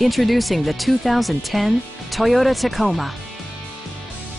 Introducing the 2010 Toyota Tacoma.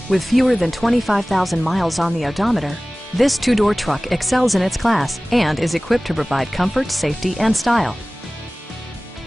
With fewer than 25,000 miles on the odometer, this two-door truck excels in its class and is equipped to provide comfort, safety, and style.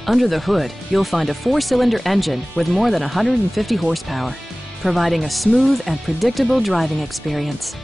Under the hood, you'll find a four-cylinder engine with more than 150 horsepower, providing a smooth and predictable driving experience.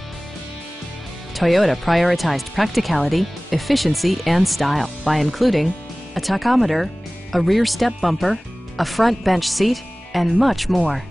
Toyota prioritized practicality, efficiency, and style by including a tachometer, a rear step bumper, a front bench seat, and much more.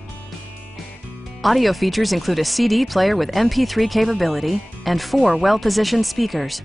Audio features include a CD player with MP3 capability and four well-positioned speakers.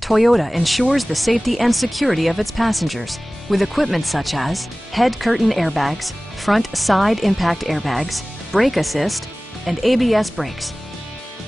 Toyota ensures the safety and security of its passengers with equipment such as head curtain airbags, front side impact airbags, brake assist, and ABS brakes.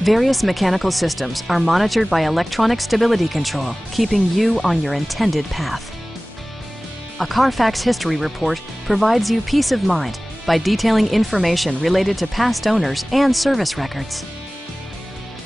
Various mechanical systems are monitored by electronic stability control, keeping you on your intended path. A Carfax history report provides you peace of mind by detailing information related to past owners and service records.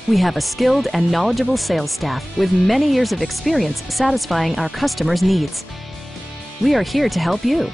We have a skilled and knowledgeable sales staff with many years of experience satisfying our customers' needs. We are here to help you.